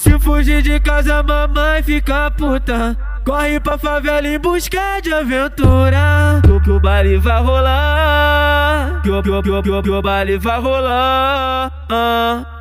Se fugir de casa, mamãe fica puta. Corre pra favela em busca de aventura. Que, o baile vai rolar. Que, que, que o baile vai rolar. Ah.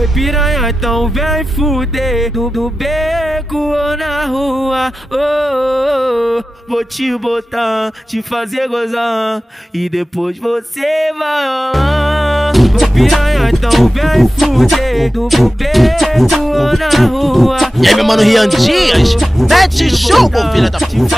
Oi piranha, então vem fuder no, no beco ou na rua. Oh, oh, oh, Vou te botar, te fazer gozar e depois você vai. Oi piranha, então vem fuder no, no beco ou na rua. E aí, meu mano Rian Dias, mete show, meu filho da puta.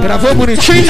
Gravou bonitinho?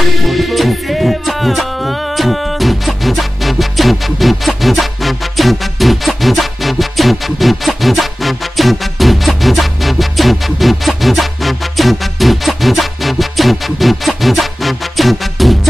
Você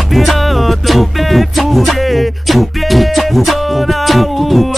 Piranha, bem fuder, o beco na rua.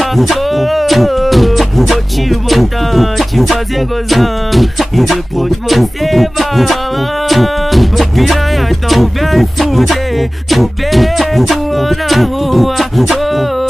Vou piranha, então vem fuder, o beco na rua.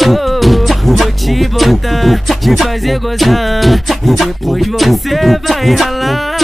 Te botar, te fazer gozar e depois você vai ralar.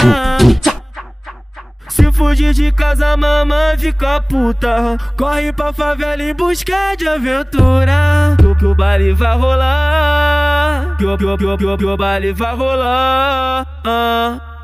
Se fugir de casa, mamãe fica puta. Corre pra favela em busca de aventura. Que, que o baile vai rolar. Que, que, que, que, que o baile vai rolar. Ah.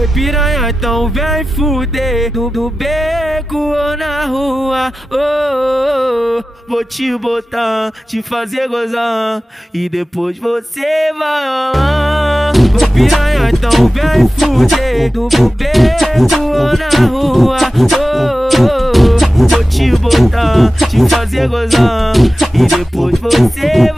Oi piranha, então vem fuder no, no beco ou na rua. Oh, oh, vou te botar, te fazer gozar e depois você vai. Oi piranha, então vem fuder no, no beco ou na rua. Oh, oh, vou te botar, te fazer gozar e depois você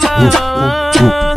vai.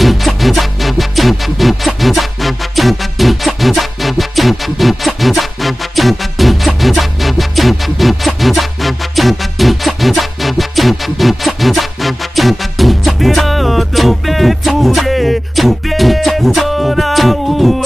Piranha, tão bem fuder, o beco na rua.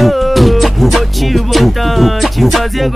Oh, vou te botar, te fazer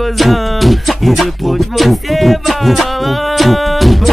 e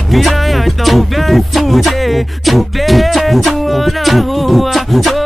piranha, então vem fuder, o beco na rua.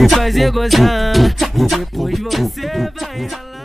Te fazer gozar depois você vai ralar.